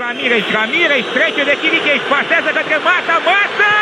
Ramirez, Ramirez trece de Chiricheș, își pasează către Mata, Mata!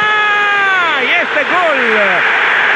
Este gol!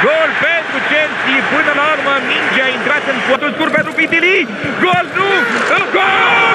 Gol pentru Chelsea, până la urmă mingea a intrat în potul scurt pentru Pintili, gol nu, gol! Gol!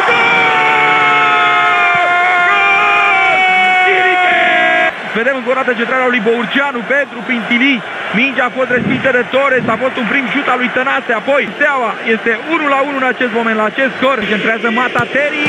Vedem încă o dată centrala lui Bourceanu pentru Pintili. Mingea a fost respinsă de Torres, a fost un prim șut al lui Tănase, apoi Steaua este 1 la 1 în acest moment, la acest scor. Centrează Mata Teri.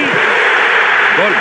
Gol.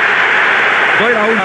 2 la 1.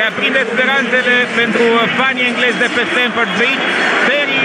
Reaprinde speranțele pentru fanii englezi de pe Stamford Bridge. Terry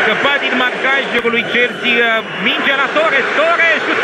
scăpat din marcajul lui Chelsea. Mingea la Torres. Torres șutează